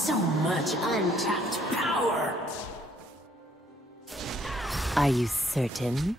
So much untapped power! Are you certain?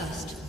First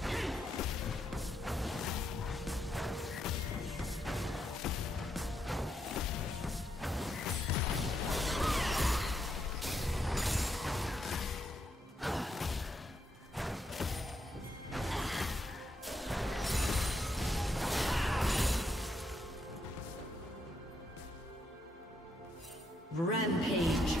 Rampage.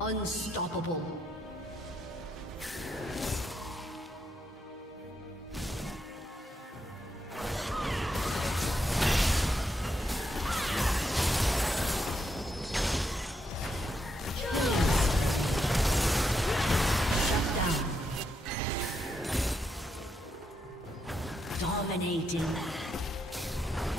Unstoppable.